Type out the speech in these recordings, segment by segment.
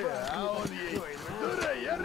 А он ей. Дура, я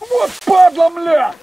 Вот падла, мля!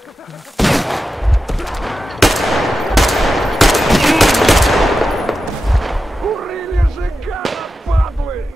Урыли же гада, падлы!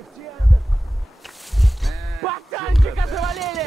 Пацанчика завалили!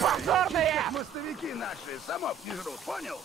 Позорные! Мостовики наши самов не жрут, понял?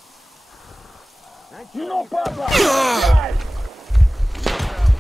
Ну, падла!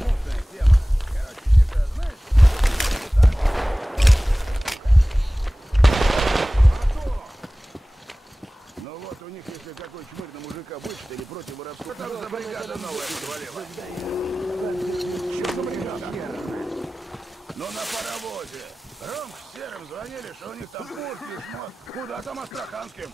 Мутная тема. Короче, чисто, знаешь, Ну вот если какой чмырь на мужика вышит или против воровского... Что там за бригада новая подвалила? Что за бригада? Ну на паровозе. Ром с Серым звонили, что у них там письмо. Куда там Астраханским?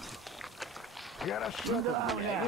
Да, бля.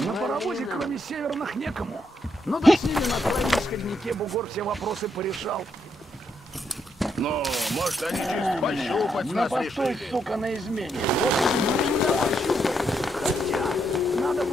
На паровозе, кроме северных, некому. Ну да с ними на крайнем сходнике бугор все вопросы порешал. Ну, может, они чисто пощупать На решили. сука, на измене. Вот и не пощупай. Хотя, надо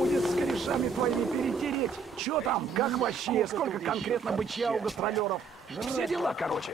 корешами твоими перетереть. Чё там, как вообще, сколько конкретно бычья у гастролеров. Все дела, короче.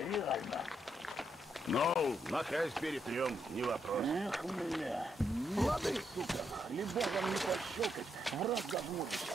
Ну, на хайс перетрем, не вопрос. Эх, бля. Лады, сука, хлебагом не пощелкать, в раз дозмотришься.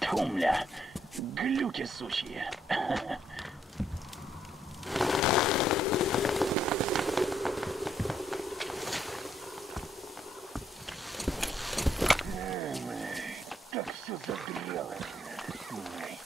Тьфу, бля, глюки сучьи. Эй, бля, Так все загрело. Ой.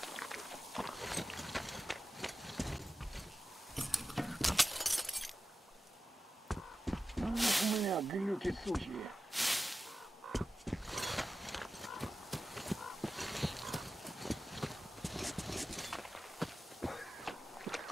Ах, бля, глюки сучьи.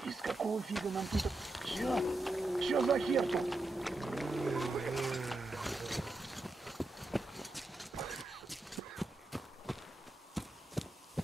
Из какого фига нам тут... Чё? Чё за хер тут?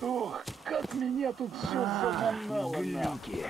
Ох, как меня тут все заманало. Глюки.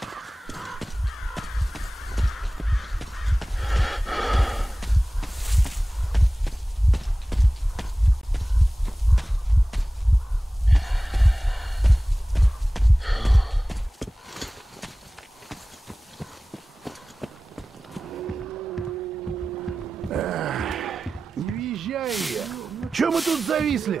Не въезжай я. Че мы тут зависли?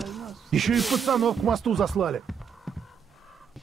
Еще и пацанов к мосту заслали.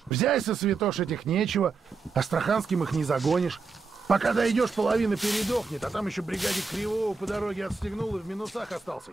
Взяйся, святош, этих нечего. Астраханским их не загонишь. Пока дойдешь, половина передохнет, а там еще бригаде Кривого по дороге отстегнул и в минусах остался.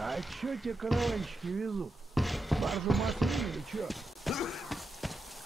А че те караванщики везут? Баржу маслины или че?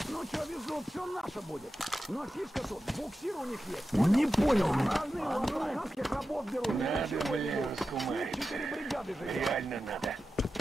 Ну что везут, все наше будет. Но фишка тут, буксир у них есть. Не понял. Разные у американских работ берут. Надо, будет. раскумарить. Четыре бригады же. Реально надо.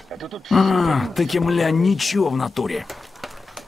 А то тут А. Таки, мля, ничего в натуре.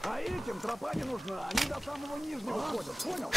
А этим тропа не нужна. Они до самого нижнего ходят. Понял?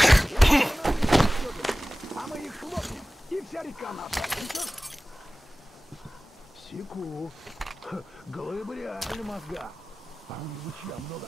А мы их хлопнем, и вся река наша. Секу. Глыбы реально мозга. А у них бычья много.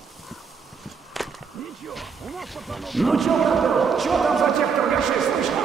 Ничего, у нас пацанов. Ну чё, чё там за тех торгашей слышно?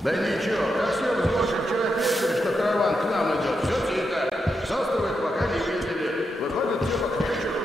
Да ничего, как все взлоши вчера писали, что караван к нам идет. Все тихо. С острова пока не видели. Выходит, все по к вечеру.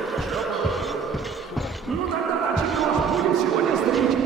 Ну тогда значит мост будем сегодня стричь.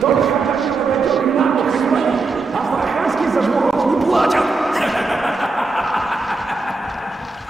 Только когда все подойдет к нам, звони. Астраханский за жмуров не платят.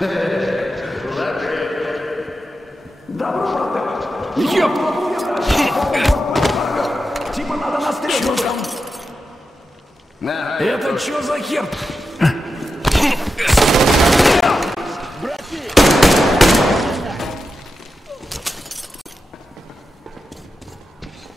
Добро. Ёп! Типа надо нас треснуть. Это чё за хер?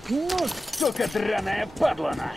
Ну, сука, драная падлана!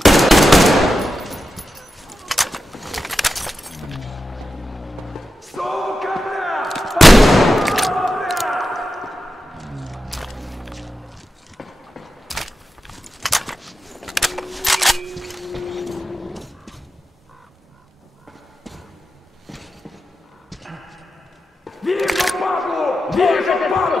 Вижу падлу! Вижу падлу!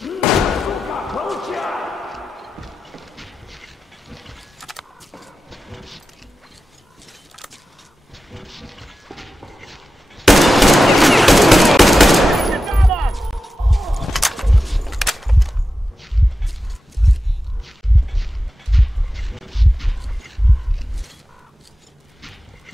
Сука, получай!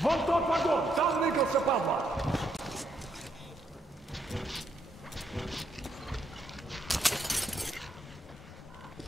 Вон тот вагон, там ныкался, падла!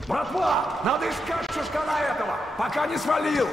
Братва, надо искать чушкана этого, пока не свалил!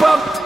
Пиндик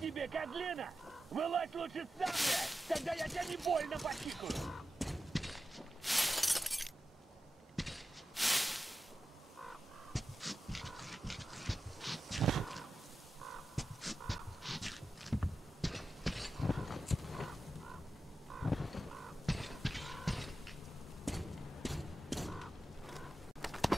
тебе, козлина! Вылазь лучше сам, блядь! Тогда я тебя не больно почикаю!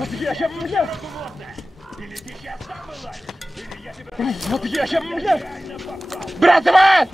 Вот я сейчас, блядь! Или ты сейчас сам вылазишь, или я тебя... Вот я сейчас, блядь! Братва!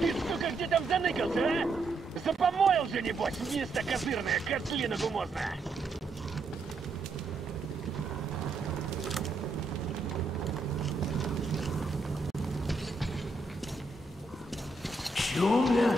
Ты, сука, где там заныкался, а? Запомоил же, небось, вниз-то козырная, козлина гумозная! Чё, бля?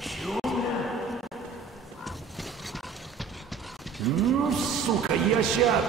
Чё, бля? Ну, сука, я ща...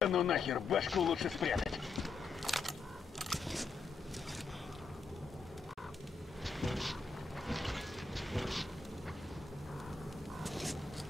Да ну нахер, башку лучше спрятать.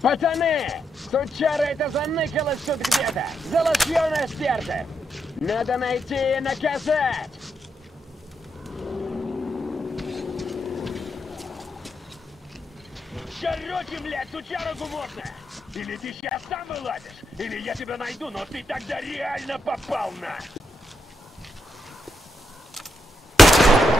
Пацаны! Сучара это заныкалась тут где-то! Залощёное сердце! Надо найти и наказать! Короче, блядь, сучара гуморная! Или ты сейчас сам вылазишь, или я тебя найду, но ты тогда реально попал на!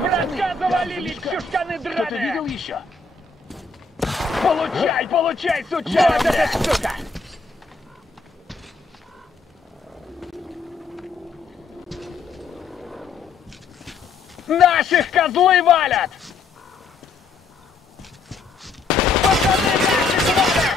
Братка завалились, чушканы драные! Кто-то видел еще? Получай, получай, сучара, эта сука! Наших козлы валят! Пацаны, наших валят!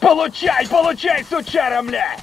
Получай, получай, сучара, бля!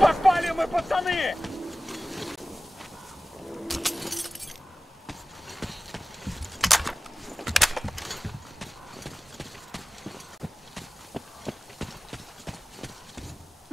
Попали мы, пацаны!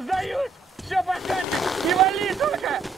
Сдаюсь! Все, пацанчик, не вали только!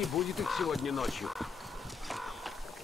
Не будет их сегодня ночью.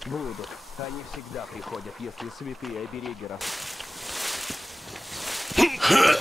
Будут. Они всегда приходят, если святые обереги растут.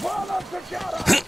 Follow Takara!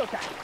Вот эта сука!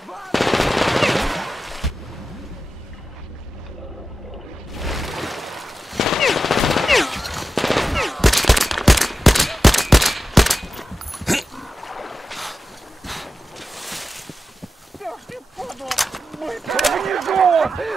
Внизу!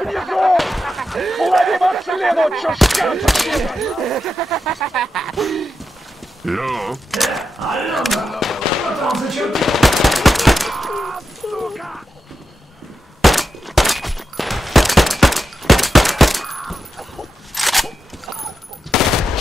Внизу! Лови по следу, чушка! Ну?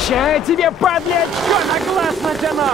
Ща я тебе, падля, очко на глаз натяну!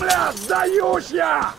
Бля, сдаюсь я!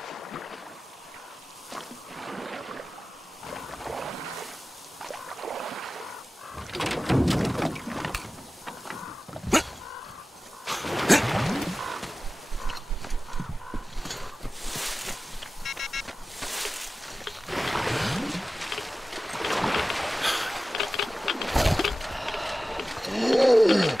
Ugh.